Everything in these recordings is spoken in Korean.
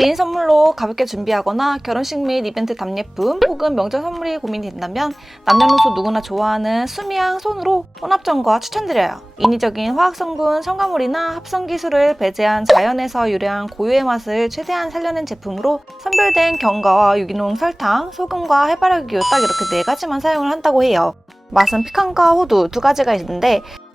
개인 선물로 가볍게 준비하거나 결혼식 및 이벤트 답례품 혹은 명절 선물이 고민된다면 남녀노소 누구나 좋아하는 수미향 손으로 혼합전과 추천드려요. 인위적인 화학성분, 첨가물이나 합성 기술을 배제한 자연에서 유래한 고유의 맛을 최대한 살려낸 제품으로 선별된 견과와 유기농 설탕, 소금과 해바라기유 딱 이렇게 네 가지만 사용을 한다고 해요. 맛은 피칸과 호두 두 가지가 있는데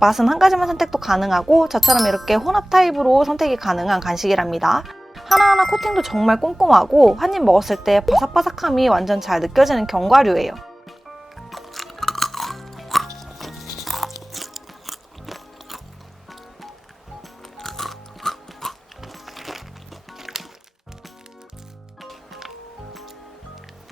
맛은 한 가지만 선택도 가능하고 저처럼 이렇게 혼합 타입으로 선택이 가능한 간식이랍니다. 하나하나 코팅도 정말 꼼꼼하고 한 입 먹었을 때 바삭바삭함이 완전 잘 느껴지는 견과류예요.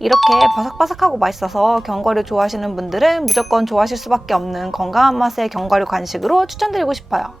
이렇게 바삭바삭하고 맛있어서 견과류 좋아하시는 분들은 무조건 좋아하실 수밖에 없는 건강한 맛의 견과류 간식으로 추천드리고 싶어요.